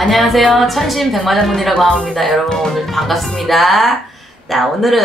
안녕하세요. 천신 백마장군이라고 합니다. 여러분 오늘 반갑습니다. 자, 오늘은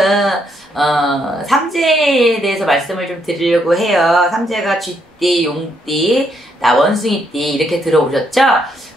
어, 삼재에 대해서 말씀을 좀 드리려고 해요. 삼재가 쥐띠, 용띠, 나 원숭이띠 이렇게 들어오셨죠?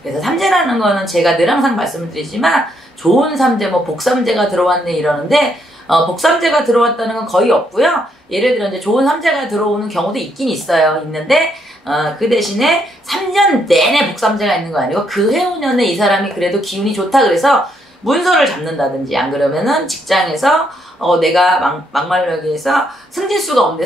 그래서 삼재라는 거는 제가 늘 항상 말씀을 드리지만 좋은 삼재, 뭐 복삼재가 들어왔네 이러는데 어, 복삼재가 들어왔다는 건 거의 없고요. 예를 들어 이제 좋은 삼재가 들어오는 경우도 있긴 있어요. 있는데 어, 그 대신에 3년 내내 복삼재가 있는 거 아니고 그 해운년에 이 사람이 그래도 기운이 좋다 그래서 문서를 잡는다든지 안 그러면은 직장에서 어 내가 막, 막말려기해서 승진수가 없는데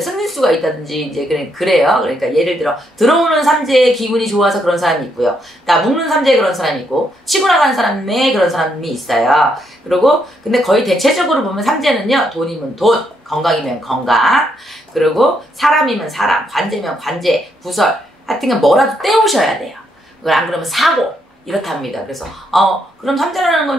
승진수가 있다든지 이제 그래 그래요. 그러니까 예를 들어 들어오는 삼재의 기분이 좋아서 그런 사람이 있고요. 나 묶는 삼재에 그런 사람이 있고 치고 나가는 사람에 그런 사람이 있어요. 그리고 근데 거의 대체적으로 보면 삼재는요 돈이면 돈, 건강이면 건강, 그리고 사람이면 사람, 관제면 관제, 구설 하여튼간 뭐라도 떼우셔야 돼요. 그걸 안 그러면 사고 이렇답니다. 그래서 어 그럼 삼재라는 건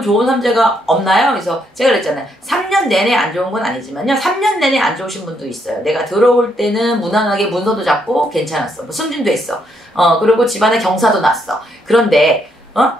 좋은 삼재가 없나요? 그래서 제가 그랬잖아요. 3년 내내 안 좋은 건 아니지만요. 3년 내내 안 좋으신 분도 있어요. 내가 들어올 때는 무난하게 문서도 잡고 괜찮았어. 뭐 승진도 했어. 어 그리고 집안에 경사도 났어. 그런데 어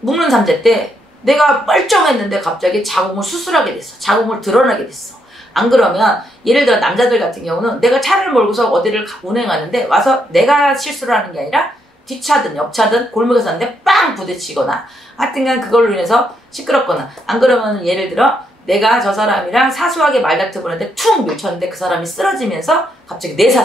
묵는 삼재 때 내가 멀쩡했는데 갑자기 자궁을 수술하게 됐어. 자궁을 드러나게 됐어. 안 그러면 예를 들어 남자들 같은 경우는 내가 차를 몰고서 어디를 운행하는데 와서 내가 실수를 하는 게 아니라 뒷차든 옆차든 골목에서 왔는데 빵 부딪히거나 하여튼간 그걸로 인해서 시끄럽거나 안 그러면 예를 들어 내가 저 사람이랑 사소하게 말다툼을 했는데 툭 밀쳤는데 그 사람이 쓰러지면서 갑자기 내사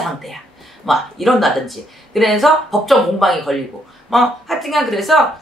상태야. 막 이런다든지 그래서 법정 공방이 걸리고 뭐 하여튼간 그래서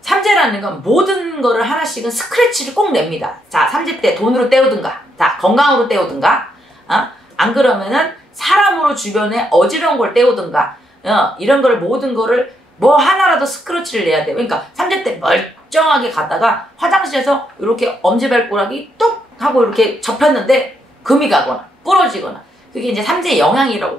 삼재라는 건 모든 거를 하나씩은 스크래치를 꼭 냅니다. 자, 삼재 때 돈으로 때우든가, 자, 건강으로 때우든가, 어? 안 그러면은 사람으로 주변에 어지러운 걸 때우든가, 어, 이런 걸 모든 거를 뭐 하나라도 스크래치를 내야 돼. 그러니까 삼재 때 멀쩡하게 갔다가 화장실에서 이렇게 엄지발가락이 뚝 하고 이렇게 접혔는데 금이 가거나 부러지거나 그게 이제 삼재 영향이라고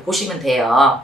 보시면 돼요.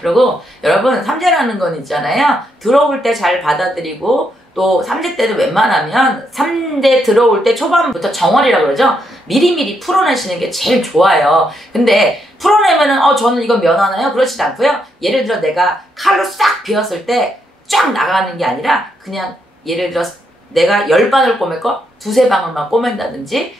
그리고 여러분 삼재라는 건 있잖아요. 들어올 때 잘 받아들이고 또 삼재 때는 웬만하면 삼재 들어올 때 초반부터 정월이라고 그러죠. 미리미리 풀어내시는 게 제일 좋아요. 근데 풀어내면은 어 저는 이건 면하나요? 그렇지 않고요. 예를 들어 내가 칼로 싹 비었을 때 쫙 나가는 게 아니라 그냥 예를 들어 내가 열 방을 꼬맬 거 두세 방울만 꼬맨다든지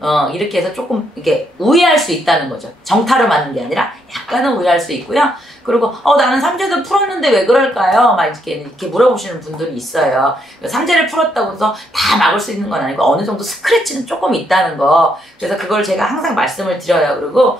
어 이렇게 해서 조금 이렇게 우회할 수 있다는 거죠. 정타로 맞는 게 아니라 약간은 우회할 수 있고요. 그리고 어 나는 삼재도 풀었는데 왜 그럴까요? 막 이렇게 이렇게 물어보시는 분들이 있어요. 삼재를 풀었다고 해서 다 막을 수 있는 건 아니고 어느 정도 스크래치는 조금 있다는 거. 그래서 그걸 제가 항상 말씀을 드려요. 그리고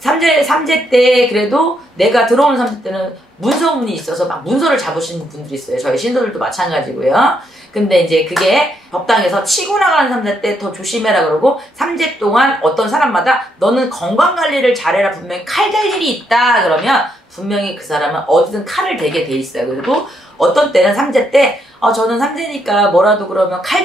삼재 삼재 때 그래도 내가 들어오는 삼재 때는 문서문이 있어서 막 문서를 잡으시는 분들이 있어요. 저희 신도들도 마찬가지고요. 근데 이제 그게 법당에서 치고 나가는 삼재 때 더 조심해라 그러고 삼재 동안 어떤 사람마다 너는 건강 관리를 잘해라 분명히 칼 될 일이 있다 그러면 분명히 그 사람은 어디든 칼을 대게 돼 있어요. 그리고 어떤 때는 삼재 때 어, 저는 삼재니까 뭐라도 그러면 칼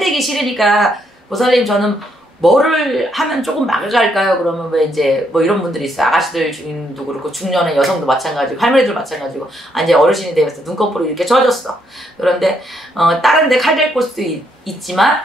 대기 싫으니까 보살님 저는 뭐를 하면 조금 막을까요? 그러면 왜 이제 뭐 이런 분들이 있어요. 아가씨들 중도 그렇고 중년의 여성도 마찬가지고 할머니들 마찬가지고 아 이제 어르신이 되면서 눈꺼풀이 이렇게 젖었어. 그런데 어 다른 데칼될 곳도 있, 있지만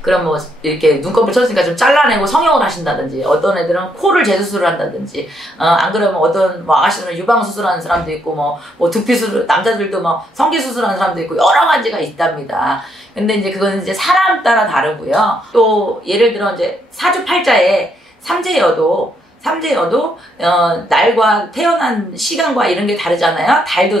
그럼 뭐 이렇게 눈꺼풀 쳤으니까 좀 잘라내고 성형을 하신다든지 어떤 애들은 코를 재수술을 한다든지 어, 안 그러면 어떤 뭐 아가씨들은 유방 수술하는 사람도 있고 뭐, 뭐 두피 수술 남자들도 뭐 성기 수술하는 사람도 있고 여러 가지가 있답니다. 근데 이제 그거는 이제 사람 따라 다르고요. 또 예를 들어 이제 사주팔자에 삼재여도 삼재여도 어, 날과 태어난 시간과 이런 게 다르잖아요. 달도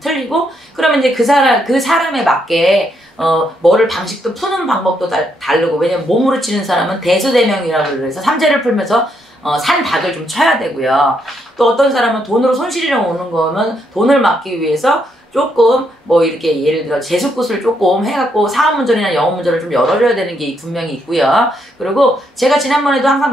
틀리고 그러면 이제 그 사람 그 사람에 맞게 어, 뭐를 방식도 푸는 방법도 달, 다르고 왜냐면 몸으로 치는 사람은 대수대명이라고 그래서 삼재를 풀면서 어, 산 닭을 좀 쳐야 되고요. 또 어떤 사람은 돈으로 손실이랑 오는 거면 돈을 막기 위해서 조금 뭐 이렇게 예를 들어 재수굿을 조금 해갖고 사업문전이나 영업문전을 좀 열어줘야 되는 게 분명히 있고요. 그리고 제가 지난번에도 항상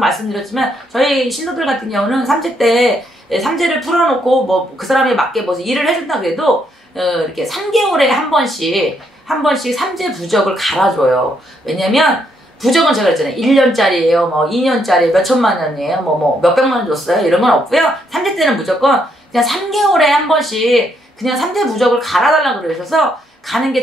말씀드렸지만 저희 신도들 같은 경우는 삼재 때 삼재를 풀어놓고 뭐 그 사람에 맞게 뭐 일을 해준다 그래도 어, 이렇게 3개월에 한 번씩 한 번씩 삼재 부적을 갈아줘요. 왜냐면 부적은 제가 그랬잖아요. 1년짜리예요. 뭐 2년짜리 몇 천만 원이에요. 뭐 뭐 몇백만 원 줬어요. 이런 건 없고요. 삼재 때는 무조건 그냥 3개월에 한 번씩 그냥 삼재 부적을 갈아달라고 그러셔서 가는 게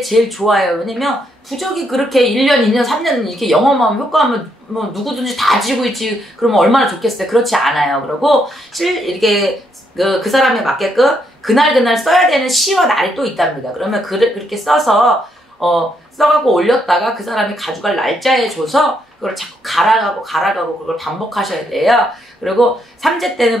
제일 좋아요. 왜냐면 부적이 그렇게 1년, 2년, 3년 이렇게 영험하면 효과하면 뭐 누구든지 다 지고 있지 그러면 얼마나 좋겠어요. 그렇지 않아요. 그리고 실 이렇게 그, 그 사람에 맞게끔 그날 그날 써야 되는 시와 날이 또 있답니다. 그러면 그, 그렇게 써서 어, 써갖고 올렸다가 그 사람이 가져갈 날짜에 줘서 그걸 자꾸 갈아가고 갈아가고 그걸 반복하셔야 돼요. 그리고 삼재 때는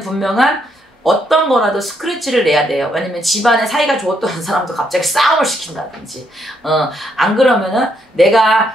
분명한 어떤 거라도 스크래치를 내야 돼요. 왜냐면 집안에 사이가 좋았던 사람도 갑자기 싸움을 시킨다든지, 어, 안 그러면은 내가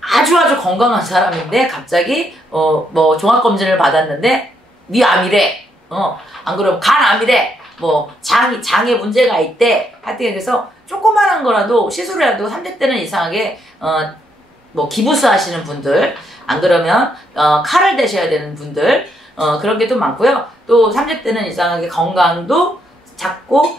아주 아주 건강한 사람인데 갑자기 어 뭐 종합 검진을 받았는데 네 암이래. 어 안 그러면 간 암이래. 뭐 장이 장에 문제가 있대. 하여튼 그래서 조그만한 거라도 시술이라도 3대 때는 이상하게 어 뭐 기부스 하시는 분들 안 그러면 어 칼을 대셔야 되는 분들 어 그런 게좀 많고요. 또 3대 때는 이상하게 건강도 작고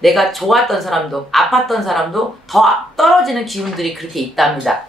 내가 좋았던 사람도 아팠던 사람도 더 떨어지는 기운들이 그렇게 있답니다.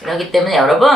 그렇기 때문에 여러분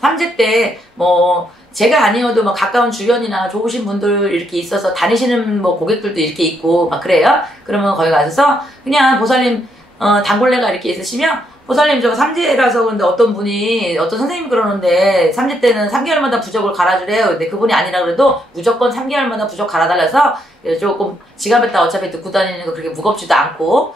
삼재 때뭐 제가 아니어도 뭐 가까운 주변이나 좋으신 분들 이렇게 있어서 다니시는 뭐 고객들도 이렇게 있고 막 그래요. 그러면 거기 가서 그냥 보살님 어, 단골레가 이렇게 있으시면 보살님 저 삼재라서 근데 어떤 분이 어떤 선생님 그러는데 삼재 때는 3개월마다 부적을 갈아주래요. 근데 그분이 아니라 그래도 무조건 3개월마다 부적 갈아달라서 조금 지갑에다 어차피 듣고 다니는 거 그렇게 무겁지도 않고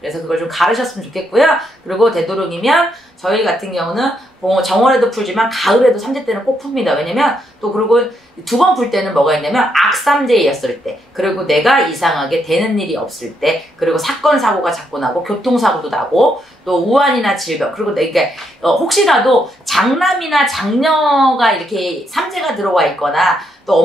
그래서 그걸 좀 가르셨으면 좋겠고요. 그리고 되도록이면 저희 같은 경우는 뭐 정월에도 풀지만 가을에도 삼재 때는 꼭 풉니다. 왜냐면 또 그리고 두 번 풀 때는 뭐가 있냐면 악삼재였을 때 그리고 내가 이상하게 되는 일이 없을 때 그리고 사건 사고가 자꾸 나고 교통사고도 나고 또 우환이나 질병 그리고 내가 어, 혹시라도 장남이나 장녀가 이렇게 삼재가 들어와 있거나 또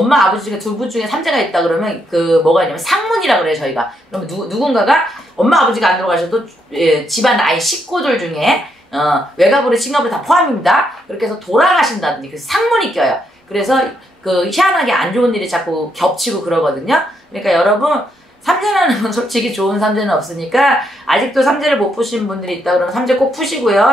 엄마 아버지 중에 두 분 중에 삼재가 있다 그러면 그 뭐가 있냐면 상문이라 그래요 저희가 그러면 누, 누군가가 엄마 아버지가 안 들어가셔도 예, 집안 아이 식구들 중에 어, 외가부리 친가부리 다 포함입니다. 그렇게 해서 돌아가신다든지 그래서 상문이 껴요. 그래서 그 희한하게 안 좋은 일이 자꾸 겹치고 그러거든요. 그러니까 여러분 삼재라는 건 솔직히 좋은 삼재는 없으니까 아직도 삼재를 못 푸신 분들이 있다 그러면 삼재 꼭 푸시고요.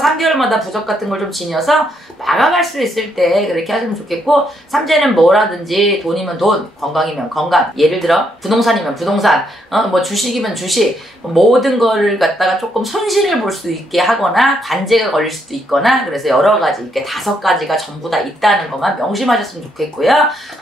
3개월마다 부적 같은 걸 좀 지녀서 막아갈 수 있을 때 그렇게 하시면 좋겠고 삼재는 뭐라든지 돈이면 돈, 건강이면 건강. 예를 들어 부동산이면 부동산, 어, 뭐 주식이면 주식 모든 거를 갖다가 조금 손실을 볼 수 있게 하거나 관제가 걸릴 수도 있거나 그래서 여러 가지 이렇게 다섯 가지가 전부 다 있다는 것만 명심하셨으면 좋겠고요.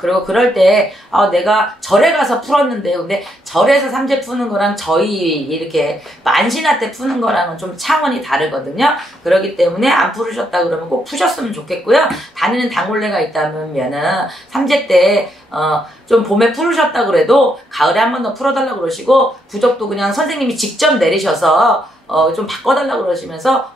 그리고 그럴 때 아, 내가 절에 가서 풀었는데 근데 절에서 삼재 푸는 거랑 저희 이렇게 만신화 때 푸는 거랑은 좀 차원이 다르거든요. 그렇기 때문에 안 풀으셨다 그러면 꼭 푸셨으면 좋겠고요. 다니는 단골레가 있다면은 삼재 때 어, 좀 봄에 풀으셨다 그래도 가을에 한 번 더 풀어달라고 그러시고 부적도 그냥 선생님이 직접 내리셔서 어, 좀 바꿔달라고 그러시면서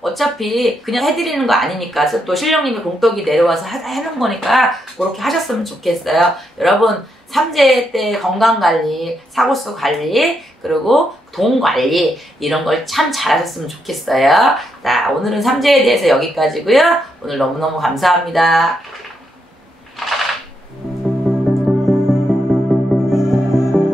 어차피 그냥 해드리는 거 아니니까 또 신령님이 공덕이 내려와서 하, 해놓은 거니까 그렇게 하셨으면 좋겠어요. 여러분 삼재 때 건강 관리, 사고수 관리, 그리고 돈 관리 이런 걸 참 잘하셨으면 좋겠어요. 자, 오늘은 삼재에 대해서 여기까지고요. 오늘 너무너무 감사합니다.